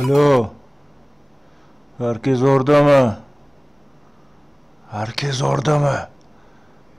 Alo. Herkes orada mı? Herkes orada mı?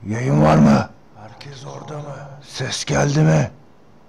Yayın var mı? Herkes orada mı? Ses geldi mi?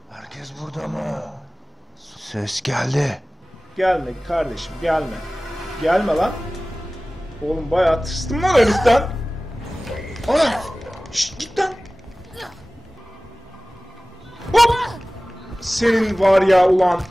Herkes burada mı? Ses geldi. Gelme kardeşim gelme. Gelme lan. Oğlum bayağı tırstım lan heriften. Ana. Şşt git lan. Hop. Senin var ya ulan.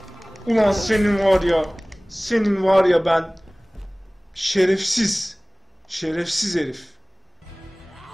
Ulan senin var ya. Senin var ya ben. Şerefsiz. Şerefsiz herif.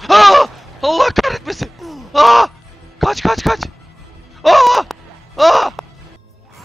Aa! Allah kahretmesin. Aa! Kaç kaç kaç. Aa! Aa!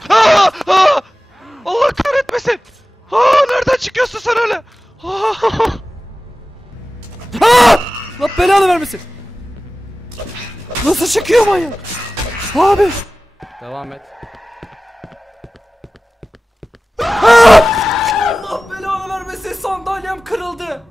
Aa! Aa! Allah kahretmesin. Aa! Nereden çıkıyorsun sen öyle? Aa! Allah belanı vermesin. Nasıl çıkıyor manyak? Abi. Devam et. Allah belanı vermesin sandalyem kırıldı.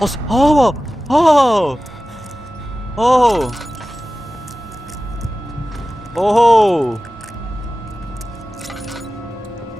Has hava. Oh. Oh. Oh.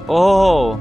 Oh.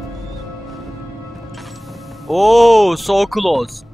Oh, so close.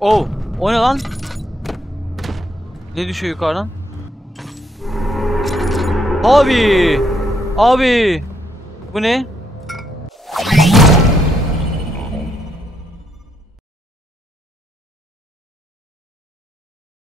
Oh, o ne lan? Ne düşüyor yukarıdan? Abi! Abi! Bu ne?